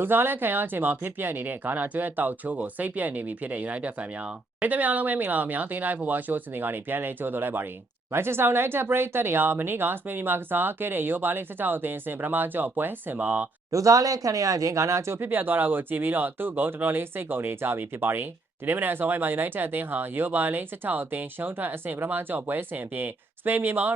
လူစားလက်ခံရချိန်မှာဖြစ်ပျက်နေတဲ့ဂါနာကျွဲတောက်ချိုးကိုစိတ်ပြက်နေပြီဖြစ်တဲ့ United Fan များပြည်သူများလုံးပဲမင်္ဂလာပါများတင်းတိုင်းဖူဘောရှိုးစင်တွေကနေပြန်လည်ကြိုဆိုလိုက်ပါတယ်မန်ချက်စတာယူနိုက်တက်ပရိသတ်တွေဟာမနေ့ကစပိန်ပြည်မှာကစားခဲ့တဲ့ယူပါလိ16အသင်းအဆင့်ပထမကျော့ပွဲစဉ်မှာလူစားလက်ခံရခြင်းဂါနာချိုးဖြစ်ပျက်သွားတာကိုကြည့်ပြီးတော့သူ့ကိုတော်တော်လေးစိတ်ကုန်နေကြပြီဖြစ်ပါတယ်ဒီနေ့မနေ့အစောပိုင်းမှာ United အသင်းဟာယူပါလိ16အသင်းရှုံးထွက်အဆင့်ပထမကျော့ပွဲစဉ်အပြင်စပိန်ပြည်မှာ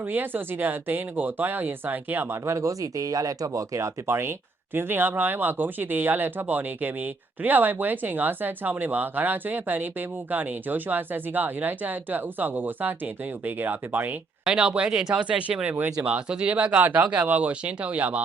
Real Sociedad အသင်းကိုတွားရောက်ရင်ဆိုင်ခဲ့ရမှာတပတ်တကောစီတေးရလက်ထွက်ပေါ်ခဲ့တာဖြစ်ပါတယ် ဒီသင်းဟာပရိုင်းမှာဂုံးရှိသေးရလက်ထွက်ပေါ်နေခဲ့ပြီးဒုတိယပိုင်းပွဲချိန်56မိနစ်မှာဂါနာကျွေးရဲ့ပန်နီးပေးမှုကနေဂျိုရှွာဆက်စီက United အတွက်ဥဆောင်ကိုကိုစတင်သွင်းယူပေးခဲ့တာဖြစ်ပါတယ်။အဲနောက်ပွဲချိန်68မိနစ်ပွဲချိန်မှာဆိုစီဒေဘက်ကဒေါက်ကန်ဘောကိုရှင်းထုတ်ရမှာ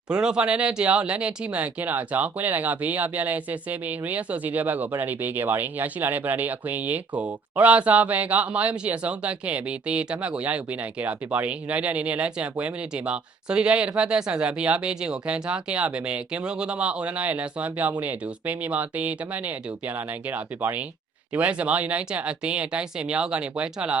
ဘရူနိုဖာနန်ဒက်တယောက်လက်နဲ့ထိမှန်ခဲ့တာကြောင့်ကွင်းတိုင်းကဘေးရပြန်လဲစစ်ဆေးပြီး Real Sociedad ဘက်ကိုပနတီပေးခဲ့ပါတယ်။ရရှိလာတဲ့ပနတီအခွင့်အရေးကို Oraza ဘန်ကအမားရမရှိအဆုံးသတ်ခဲ့ပြီးတေးတမတ်ကိုရယူပေးနိုင်ခဲ့တာဖြစ်ပါတယ်။ United အနေနဲ့လက်ကျန်ပွဲမိနစ်တွေမှာ Sociedad ရဲ့တစ်ဖက်သက်ဆန်ဆန်ဖိအားပေးခြင်းကိုခံထားခဲ့ရပေမဲ့ကင်မရွန်ကိုသမားအိုနနာရဲ့လက်စွမ်းပြမှုနဲ့အတူစပိန်ပြည်မှာတေးတမတ်နဲ့အတူပြန်လာနိုင်ခဲ့တာဖြစ်ပါတယ်။ ဒီဝဲစမှာ United အသင်းရဲ့တိုက်စစ်မြောက်ကနေပွဲထွက်လာ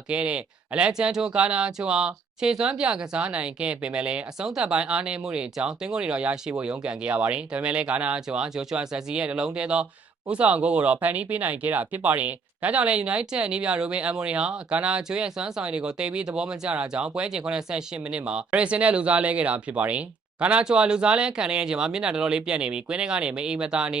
ခဲ့တဲ့အလက်ချန်တိုကာနာချိုဟာခြေစွမ်းပြကစားနိုင်ခဲ့ပေမဲ့လည်းအဆုံးသက်ပိုင်းအားနည်းမှုတွေကြောင့်သင်းကိုတွေတော့ရရှိဖို့ရုန်းကန်ခဲ့ရပါတယ်။ဒါပေမဲ့လည်းဂါနာချိုဟာဂျိုရှွာဆက်စီရဲ့တလုံးတည်းသောဥဆောင်ကိုကိုတော့ဖန်တီးပေးနိုင်ခဲ့တာဖြစ်ပါတယ်။ဒါကြောင့်လည်း United နီးပြရိုဘင်အမိုရီဟာဂါနာချိုရဲ့စွမ်းဆောင်ရည်တွေကိုတိတ်ပြီးသဘောမကျတာကြောင့်ပွဲချိန်88မိနစ်မှာရီဆင်နဲ့လူစားလဲခဲ့တာဖြစ်ပါတယ်။ ဂါနာချိုဟာလူစားလဲခံနေချိန်မှာမျက်နှာတော်တော်လေးပြတ်နေပြီးကွင်းထဲကနေမအိမ်မသာအနေ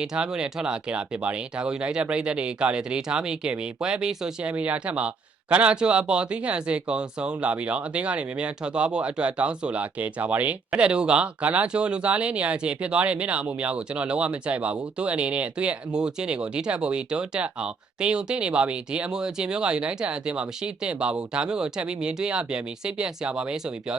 ထားမျိုးနဲ့ထွက်လာခဲ့တာဖြစ်ပါတယ်။ဒါကို United ပရိသတ်တွေကလည်းသတိထားမိခဲ့ပြီးပွဲပြီး social media ထက်မှာဂါနာချိုအပေါ်သီးခံစေကုံဆုံးလာပြီးတော့အသင်းကနေမြန်မြန်ထွက်သွားဖို့အတွက်တောင်းဆိုလာခဲ့ကြပါတယ်။အဲ့တဲ့တူကဂါနာချိုလူစားလင်းနေရခြင်းဖြစ်သွားတဲ့မျက်နှာအမှုများကိုကျွန်တော်လုံးဝမကြိုက်ပါဘူး။သူ့အနေနဲ့သူ့ရဲ့အမှုအကျင့်တွေကိုဒီထက်ပိုပြီးတိုးတက်အောင်တင်ယူတင်နေပါပြီ။ဒီအမှုအကျင့်မျိုးက United အသင်းမှာမရှိသင့်ပါဘူး။ဒါမျိုးကိုထပ်ပြီးမြင်တွေ့ရပြန်ပြီးစိတ်ပြက်စရာပါပဲဆိုပြီးပြော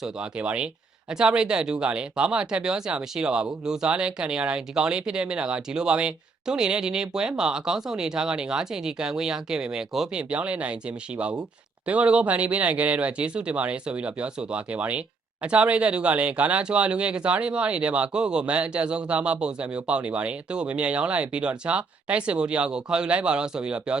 ဆိုသွားခဲ့ပါတယ်။ အခြားပရိသတ်အတူကလည်းဘာမှထပ်ပြောစရာမရှိတော့ပါဘူးလူစားလဲခံနေရတိုင်းဒီကောင်လေးဖြစ်တဲ့မျက်နှာကဒီလိုပါပဲသူ့အနေနဲ့ဒီနေ့ပွဲမှာအကောင်းဆုံးနေထားကနေ၅ချိန်ထိကန်ခွင့်ရခဲ့ပေမဲ့ဂိုးဖြင့်ပြောင်းလဲနိုင်ခြင်းမရှိပါဘူးသွင်းကုန်တကောဖန်တီးပေးနိုင်ခဲ့တဲ့အတွက်ဂျေဆုတင်ပါတယ်ဆိုပြီးတော့ပြောဆိုသွားခဲ့ပါတယ်အခြားပရိသတ်တို့ကလည်းဂါနာချိုအားလူငယ်ကစားသမားတွေထဲမှာကိုယ့်ကိုမန်အတက်ဆုံးကစားမပုံစံမျိုးပေါက်နေပါတယ်။သူ့ကိုမြန်မြန်ရောင်းလိုက်ပြီးတော့တခြားတိုက်စစ်မှုတရားကိုခေါ်ယူလိုက်ပါတော့ဆိုပြီးတော့ပြော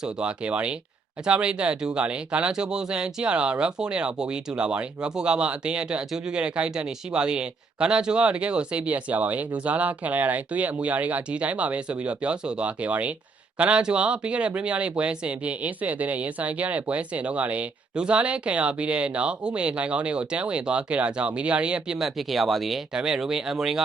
ဆိုသွားခဲ့ပါတယ်။ အခြားပရိသတ်တူကလည်းဂါနာချိုပုံစံကြည့်ရတာ Redford နဲ့တော့ပိုပြီးတူလာပါတယ်။ Redford ကမှအသင်းရဲ့အတွက်အကျိုးပြုခဲ့တဲ့ခိုက်တက်နေရှိပါသေးတယ်။ဂါနာချိုကတော့တကယ်ကိုစိတ်ပြည့်စရာပါပဲ။လူစားလားခံလိုက်ရတိုင်းသူ့ရဲ့အမူအရာတွေကဒီတိုင်းပါပဲဆိုပြီးတော့ပြောဆိုသွားခဲ့ပါတယ်။ဂါနာချိုဟာပြီးခဲ့တဲ့ပရီးမီးယားလိပွဲစဉ်အပြင်အင်းဆွေအသင်းနဲ့ရင်ဆိုင်ခဲ့ရတဲ့ပွဲစဉ်တုန်းကလည်းလူစားလဲခံရပြီးတဲ့နောက်ဥမေလှိုင်ကောင်းတွေကိုတန်းဝင်သွားခဲ့တာကြောင့်မီဒီယာတွေရဲ့ပြစ်မှတ်ဖြစ်ခဲ့ရပါသေးတယ်။ဒါပေမဲ့ရိုဘင်အမ်မိုရင်က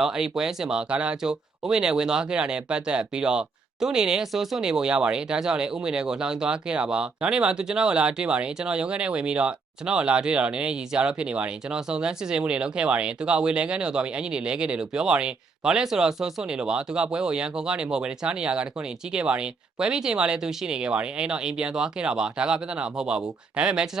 တော့အဲ့ဒီပွဲစဉ်မှာဂါနာချိုဥမေနဲ့ဝင်သွားခဲ့တာနဲ့ပတ်သက်ပြီးတော့ သူ့အနေနဲ့ဆိုးဆွနေပုံရပါတယ်။ဒါကြောင့်လည်းဥမေနဲ့ကိုလှောင်သွားခဲ့တာပါ။နောက်နေ့မှာသူကျွန်တော်ကိုလာတွေ့ပါတယ်။ကျွန်တော်ရုံးခန်းထဲဝင်ပြီးတော့ကျွန်တော်လာတွေ့တာတော့နည်းနည်းရည်စရာတော့ဖြစ်နေပါတယ်ကျွန်တော်စုံစမ်းစစ်ဆေးမှုတွေလုပ်ခဲ့ပါတယ်သူကအဝေလဲကန်းတွေသွားပြီးအင်ဂျင်တွေလဲခဲ့တယ်လို့ပြောပါတယ်ဘာလဲဆိုတော့ဆိုးဆွနေလို့ပါသူကပွဲကိုရန်ကုန်ကနေမဟုတ်ဘဲတခြားနေရာကတခုနေကြီးခဲ့ပါတယ်ပွဲပြီးချိန်မှာလည်းသူရှိနေခဲ့ပါတယ်အဲ့တော့အိမ်ပြန်သွားခဲ့တာပါဒါကပြဿနာမဟုတ်ပါဘူးဒါပေမဲ့မန်ချက်စ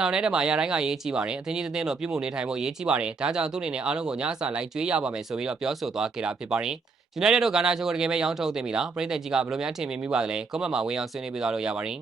တာယူနိုက်တက်မှာရတိုင်းကရေးကြီးပါတယ်အသင်းကြီးတဲ့လို့ပြုမှုနေထိုင်ဖို့ရေးကြီးပါတယ်ဒါကြောင့်သူ့အနေနဲ့အားလုံးကိုညစာလိုက်ကြွေးရပါမယ်ဆိုပြီးတော့ပြောဆိုသွားခဲ့တာဖြစ်ပါတယ် United တို့ဂါနာချိုကိုတကယ်ပဲရောင်းထုတ်သိပြီလားပြည်သက်ကြီးကဘယ်လိုများထင်မြင်မိပါသလဲကွန်မန့်မှာဝင်အောင်ဆွေးနွေးပြသွားလို့ရပါတယ်